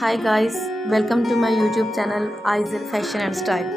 Hi guys, welcome to my YouTube channel Ayzal Fashion and Style.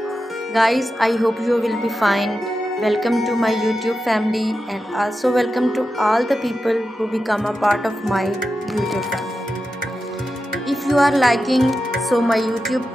Guys, I hope you will be fine. Welcome to my YouTube family and also welcome to all the people who become a part of my YouTube family. If you are liking so my YouTube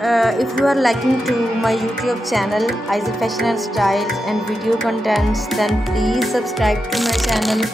uh, if you are liking to my YouTube channel Ayzal Fashion and Style and video contents then please subscribe to my channel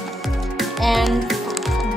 and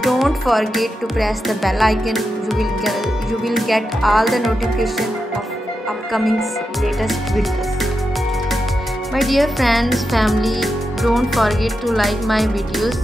don't forget to press the bell icon. You will get you will get all the notification of upcoming latest videos. My dear friends family don't forget to like my videos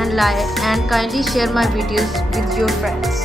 and like and kindly share my videos with your friends.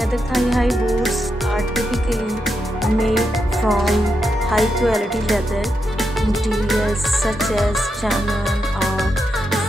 Leather thigh high boots are typically made from high quality leather materials such as chamois or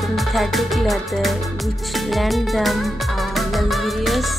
synthetic leather which lend them a luxurious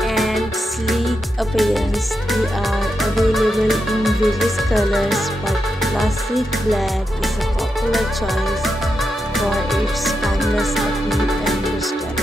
and sleek appearance. They are available in various colors but classic black is a popular choice for its timeless appeal and versatility.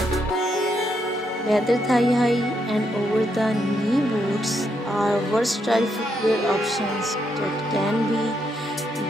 Leather thigh-high and over-the-knee boots are versatile footwear options that can be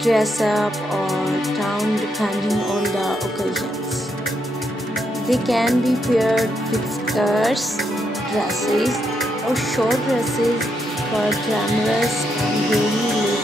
dress up or down depending on the occasions. They can be paired with skirts, dresses, or short dresses for glamorous and rainy look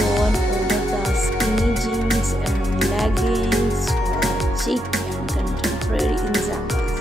worn over the skinny jeans and leggings for chic and contemporary ensembles.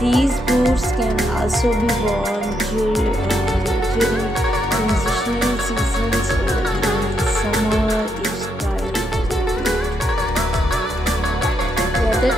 These boots can also be worn during, uh, during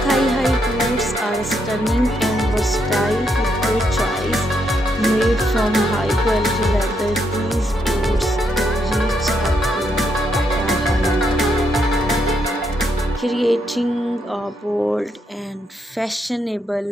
thigh-high boots are a stunning and versatile footwear choice made from high-quality leather. These boots reach up to creating a bold and fashionable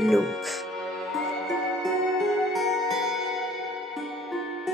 look.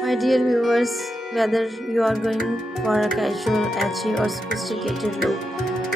My dear viewers, whether you are going for a casual, edgy, or sophisticated look,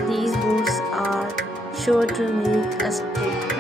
these boots are sure to make a statement.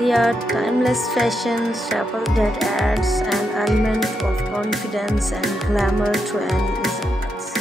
They are timeless fashion staple that adds an element of confidence and glamour to any resemblance.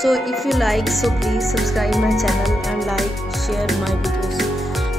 So if you like, so please subscribe my channel and like, share my videos.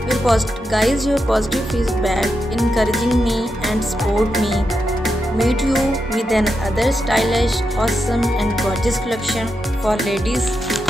Your post guys, your positive feedback encouraging me and support me. Meet you with another stylish, awesome and gorgeous collection for ladies